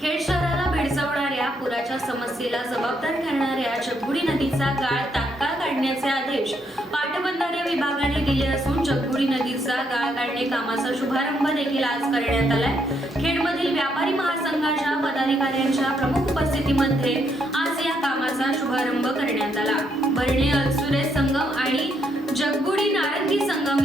खेड शहराला भेडसावणाऱ्या पुराच्या समस्येला जबाबदार ठरणाऱ्या जगबुडी नदीचा गाळ तात्काळ काढण्याचे आदेश पाटबंधारे विभागाने दिले असून जगबुडी नदीचा गाळ काढणे कामाचा शुभारंभ देखील आज करण्यात आलाय. खेडमधील व्यापारी महासंघाच्या पदाधिकाऱ्यांच्या प्रमुख उपस्थितीमध्ये आज या कामाचा शुभारंभ करण्यात आला. बर्णे अलसुरे संगम आणि जगबुडी नारंगी संगम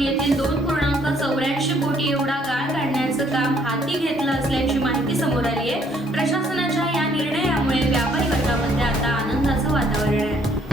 येथील दोन पूर्णांक चौऱ्याऐंशी कोटी एवढा गाळ काढण्याचं काम हाती घेतलं असल्याची माहिती समोर आली आहे.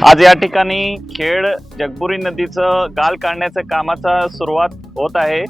आज या ठिकाणी खेड जगबुरी नदीचं गाल काढण्याच्या कामाचा सुरुवात होत आहे.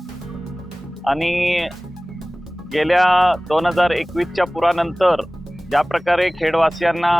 आणि गेल्या दोन हजार एकवीसच्या पुरानंतर ज्या प्रकारे खेडवासियांना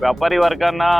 व्यापारी वर्गांना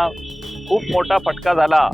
खूप मोठा फटका झाला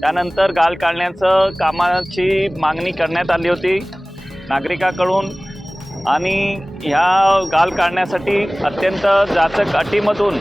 त्यानंतर गाल काढण्याचं कामाची मागणी करण्यात आली होती नागरिकाकडून. आणि ह्या गाल काढण्यासाठी अत्यंत जाचक अटीमधून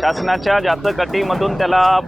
शासनाच्या जाचक अटीमधून त्याला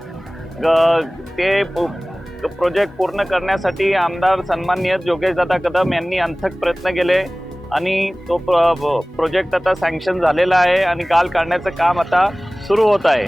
ग- ते प्रोजेक्ट पूर्ण करण्यासाठी आमदार सन्माननीय योगेशदादा कदम यांनी अंथक प्रयत्न केले आणि तो प्र प्रोजेक्ट आता सँक्शन झालेला आहे आणि गाल काढण्याचं काम आता सुरू होत आहे.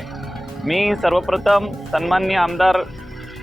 मी सर्वप्रथम सन्माननीय आमदार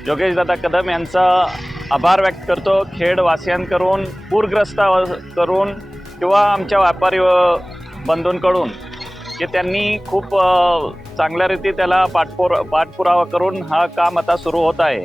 जोगेशदादा कदम यांचा आभार व्यक्त करतो. खेडवासियांकडून पूरग्रस्त करून किंवा आमच्या व्यापारी बंधूंकडून. की त्यांनी खूप चांगल्या रीती त्याला पाठपुर पाठपुरावा करून हा काम आता सुरू होत आहे.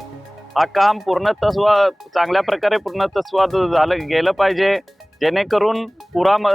हा काम पूर्णतस्व चांगल्या प्रकारे पूर्णतस्व झालं गेलं पाहिजे. जेणेकरून पुराम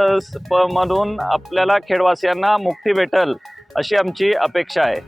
प- मधून आपल्याला खेडवासियांना मुक्ती भेटल अशी आमची अपेक्षा आहे.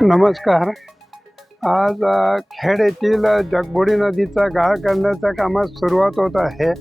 नमस्कार. आज खेड येथील जगबुडी नदीचा गाळ करण्याच्या कामास सुरुवात होत आहे.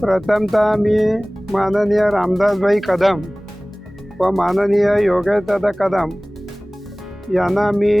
प्रथमतः मी माननीय रामदासभाई कदम व माननीय योगेशदादा कदम यांना मी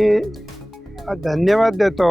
धन्यवाद देतो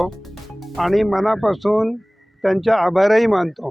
आणि मनापासून त्यांचे आभारही मानतो.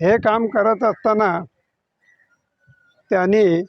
हे काम करत असताना त्यांनी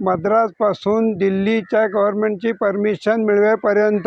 मद्रासपासून दिल्लीच्या गव्हर्नमेंटची परमिशन मिळवेपर्यंत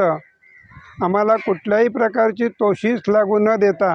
आम्हाला कुठल्याही प्रकारची तोशीस लागू न देता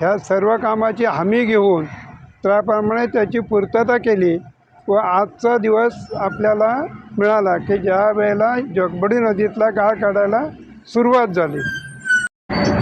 ह्या सर्व कामाची हमी घेऊन त्याप्रमाणे त्याची पूर्तता केली. व आजचा दिवस आपल्याला मिळाला की ज्या वेळेला जगबडी नदीतला गाळ काढायला सुरुवात झाली.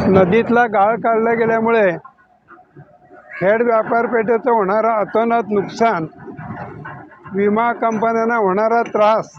नदीतला गाळ काढला गेल्यामुळे खेड व्यापारपेठेचं होणारं अतोनात नुकसान विमा कंपन्यांना होणारा त्रास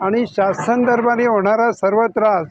आणि शासन दरबारी होणारा सर्व त्रास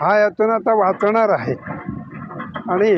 हा यातून आता वाचणार आहे. आणि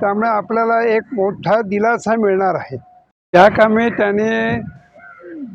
त्यामुळे आपल्याला एक मोठा दिलासा मिळणार आहे. या कामी त्याने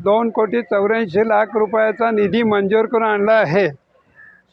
दोन कोटी चौऱ्याऐंशी लाख रुपयाचा निधी मंजूर करून आणला आहे.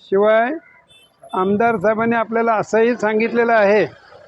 शिवाय आमदार साहेबांनी आपल्याला असंही सांगितलेलं आहे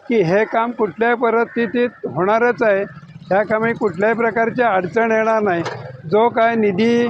की हे काम कुठल्याही परिस्थितीत होणारच आहे. ह्या कामी कुठल्याही प्रकारची अडचण येणार नाही. जो काय निधी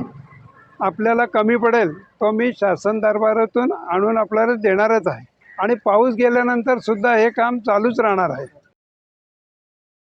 आपल्याला कमी पडेल तो मी शासन दरबारातून आणून आपल्याला देणारच आहे. आणि पाऊस गेल्यानंतर सुद्धा हे काम चालूच राहणार आहे.